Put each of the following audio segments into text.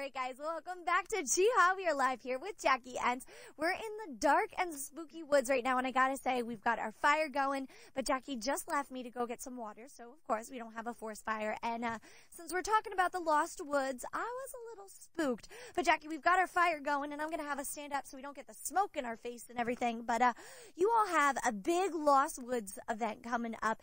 right, guys, welcome back to Chehaw. We are live here with Jackie and We're in the dark and spooky woods right now, and I gotta say, we've got our fire going, but Jackie just left me to go get some water, so of course we don't have a forest fire. And uh, since we're talking about the lost woods, I was a little spooked. But Jackie, we've got our fire going, and I'm gonna have us stand up so we don't get the smoke in our face and everything. But uh, you all have a big Lost Woods event coming up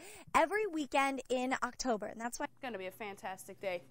every weekend in October, and that's why. It's going to be a fantastic day.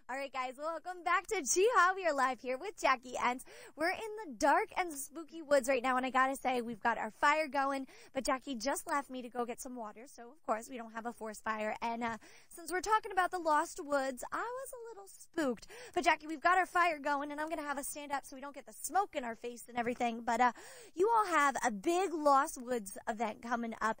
Right, guys, welcome back to Chehaw. We are live here with Jackie and We're in the dark and spooky woods right now, and I gotta say, we've got our fire going, but Jackie just left me to go get some water, so of course we don't have a forest fire. And uh, since we're talking about the lost woods, I was a little spooked. But Jackie, we've got our fire going, and I'm gonna have us stand up so we don't get the smoke in our face and everything. But uh, you all have a big Lost Woods event coming up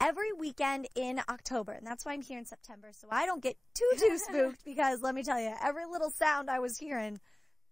every weekend in October, and that's why I'm here in September, so I don't get too too spooked because let me tell you, every little sound I was hearing,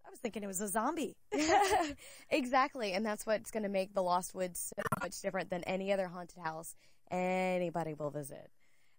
I was thinking it was a zombie. exactly, and that's what's going to make the Lost Woods so much different than any other haunted house anybody will visit.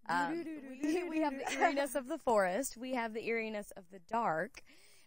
Um, we, we have the eeriness of the forest, we have the eeriness of the dark,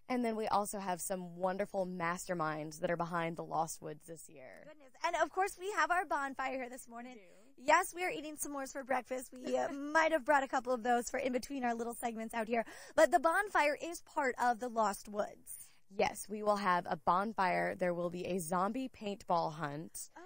and then we also have some wonderful masterminds that are behind the Lost Woods this year. Goodness. And of course, we have our bonfire here this morning. Yes, we are eating s'mores for breakfast. We uh, might have brought a couple of those for in between our little segments out here. But the bonfire is part of the Lost Woods. Yes, we will have a bonfire. There will be a zombie paintball hunt. Oh.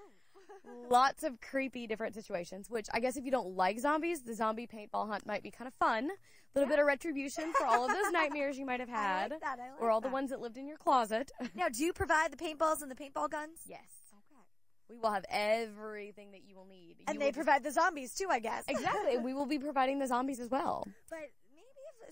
Lots of creepy different situations, which I guess if you don't like zombies, the zombie paintball hunt might be kind of fun. A little bit of retribution for all of those nightmares you might have I had. like that. I like or all the ones that lived in your closet. Now, do you provide the paintballs and the paintball guns? yes. Okay. We will have everything that you will need. And You they provide the zombies too, I guess. Exactly. we will be providing the zombies as well. But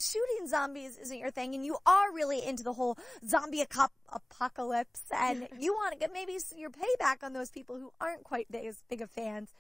shooting zombies isn't your thing and you are really into the whole zombie apocalypse and you want to get maybe your payback on those people who aren't quite as big of fans,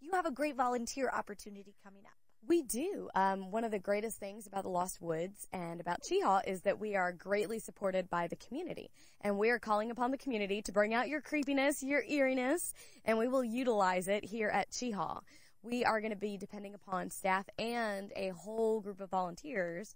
you have a great volunteer opportunity coming up. We do. Um, one of the greatest things about the Lost Woods and about Chehaw is that we are greatly supported by the community. And we are calling upon the community to bring out your creepiness, your eeriness, and we will utilize it here at Chehaw. We are going to be depending upon staff and a whole group of volunteers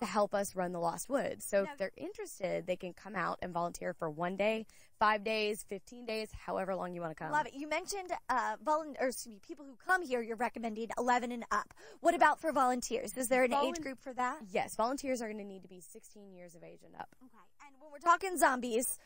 to help us run the Lost Woods. So Now- if they're interested, they can come out and volunteer for one day, five days, 15 days, however long you want to come. Love it. You mentioned uh, volun- me, people who come here. You're recommending 11 and up. What about for volunteers? Is there an age group for that? Yes, volunteers are going to need to be 16 years of age and up. Okay. And when we're talking zombies,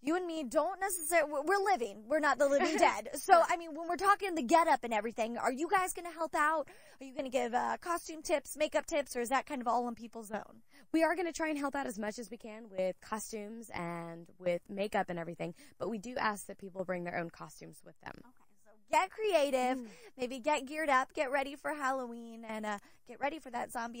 you and me don't necessarily, we're living. We're not the living dead. So, I mean, when we're talking the get up and everything, are you guys going to help out? Are you going to give uh, costume tips, makeup tips, or is that kind of all on people's own? We are going to try and help out as much as we can with costumes and with makeup and everything, but we do ask that people bring their own costumes with them. Okay. So get creative. Maybe get geared up. Get ready for Halloween and uh, get ready for that zombie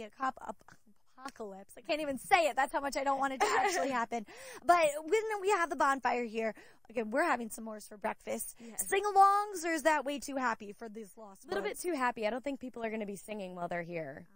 acop- ap- apocalypse. I can't even say it. That's how much I don't want it to actually happen. But when we have the bonfire here, again, we're having some s'mores for breakfast. Sing-alongs, or is that way too happy for these lost A little bit too happy. I don't think people are going to be singing while they're here.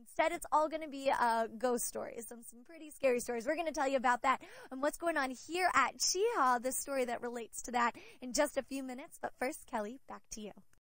Instead, it's all going to be uh, ghost stories, some some pretty scary stories. We're going to tell you about that and what's going on here at Chehaw, the story that relates to that in just a few minutes. But first, Kelly, back to you.